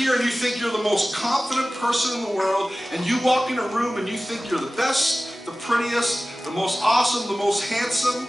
here and you think you're the most confident person in the world, and you walk in a room and you think you're the best, the prettiest, the most awesome, the most handsome,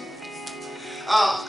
uh,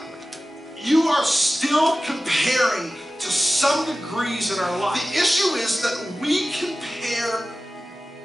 you are still comparing to some degrees in our life. The issue is that we compare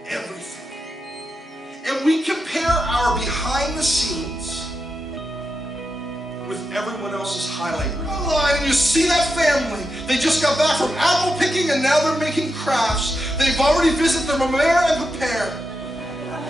everything. And we compare our behind the scenes with everyone else's highlight reel. Online, and you see that family. They just got back from apple and now they're making crafts. They've already visited their mama and papa.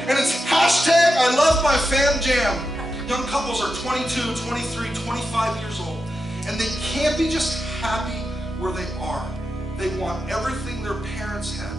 And it's hashtag I love my fam jam. Young couples are 22, 23, 25 years old. And they can't be just happy where they are. They want everything their parents had,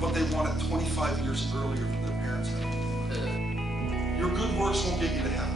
but they want it 25 years earlier than their parents had. Uh. Your good works won't get you to heaven,